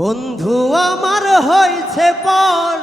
বন্ধু আমার হয়েছে পর,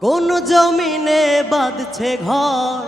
কোন জমিনে বাঁধছে ঘর।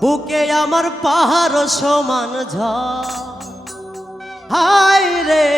বুকে আমার পাহাড় সমান ঝড়। হায় রে,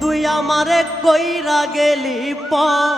তুই আমারে কইরা গেলি পর।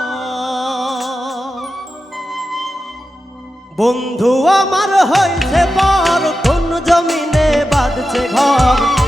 বন্ধু আমার হয়েছে পর, কোন জমিনে বাঁধছে ঘর।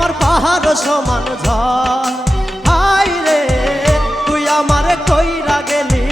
আমার পাহাড় সমান ঝড়। আই রে, তুই আমার কইরা গেলি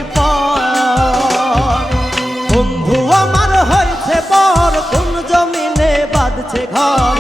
বন্ধু আমার হয়েছে পর, কোন জমিনে বাঁধছে ঘর।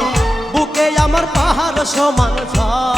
বুকে আমার পাহাড় সমান ঝড়।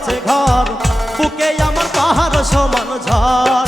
বাঁধছে ঘর বুকে আমার পাহাড় সমান ঝড়।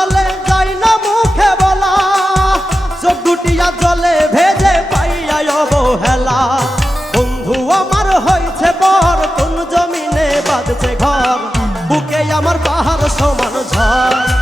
জলে যাই না মুখে বলা। চোখ দুটিয়া জলে ভেজে পাইয়াই অবহেলা। বন্ধু আমার হয়েছে বর, কোন জমিনে বাঁধছে ঘর। বুকে আমার পাহাড় সমান ঝড়।